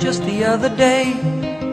just the other day.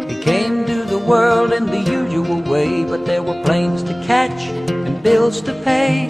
He came to the world in the usual way, but there were planes to catch and bills to pay.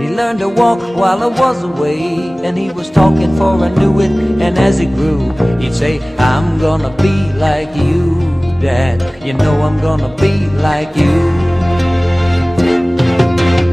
He learned to walk while I was away, and he was talking for I knew it. And as he grew, he'd say, I'm gonna be like you, Dad. You know I'm gonna be like you.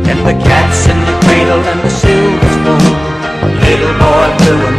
And the cat's in the cradle and the silver spoon. Little boy blue and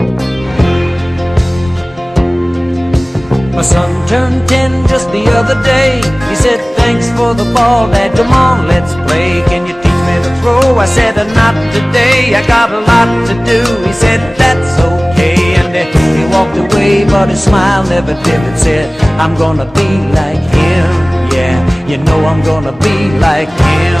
turned ten just the other day. He said, Thanks for the ball, Dad. Come on, let's play. Can you teach me to throw? I said, "Uh, Not today. I got a lot to do. He said, That's okay. And uh, he walked away, but his smile never dimmed. Said, I'm gonna be like him. Yeah, you know I'm gonna be like him.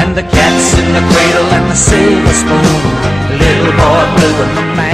And the cat's in the cradle and the silver spoon. Little boy blue and the man.